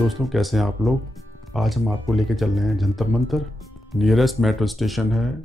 दोस्तों, कैसे हैं आप लोग? आज हम आपको लेके चल रहे हैं Jantar Mantar. Nearest metro station है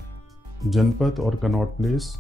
जनपद और कनॉट प्लेस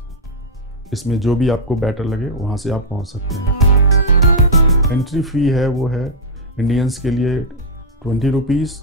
इसमें जो भी आपको बेटर लगे, वहाँ से आप पहुँच सकते हैं। एंट्री फ़ी है, वो है इंडियंस के लिए ट्वेंटी रुपीज़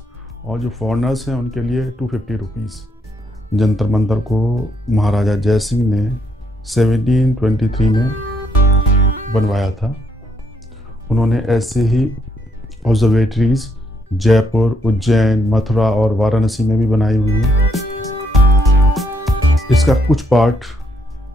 और जो फॉरनर्स हैं, उनके लिए two fifty rupees Jantar Mantar को महाराजा जय सिंह ने 1723 में बनवाया था। उन्होंने ऐसे ही ऑब्जर्वेटरीज जयपुर, उज्जैन, मथुरा और वाराणसी में भी बनाई हुई है। इसका कुछ पार्ट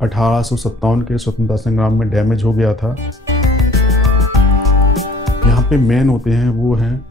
अठारह सौ सत्तावन के स्वतंत्रता संग्राम में डैमेज हो गया था। यहाँ पे मेन होते हैं, वो हैं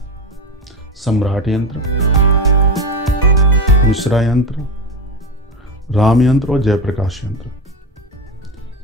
सम्राट यंत्र, मिश्रा यंत्र, राम यंत्र और जयप्रकाश यंत्र,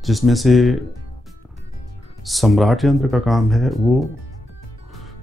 जिसमें से सम्राट यंत्र का काम है वो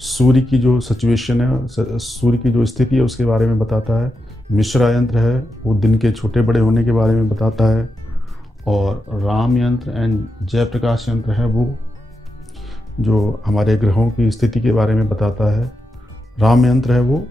सूर्य की जो सिचुएशन है सूर्य की जो स्थिति है, उसके बारे में बताता है। मिश्रा यंत्र है, वो दिन के छोटे बड़े होने के बारे में बताता है। और राम यंत्र एंड जयप्रकाश यंत्र है, वो जो हमारे ग्रहों की स्थिति के बारे में बताता है। राम यंत्र है, वो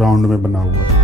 राउंड में बना हुआ है।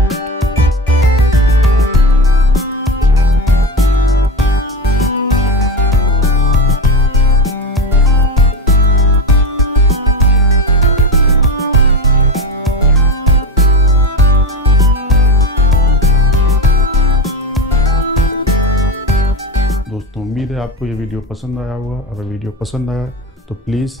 उम्मीद है आपको ये वीडियो पसंद आया होगा। अगर वीडियो पसंद आया तो प्लीज़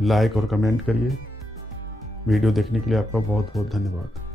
लाइक और कमेंट करिए। वीडियो देखने के लिए आपका बहुत बहुत धन्यवाद।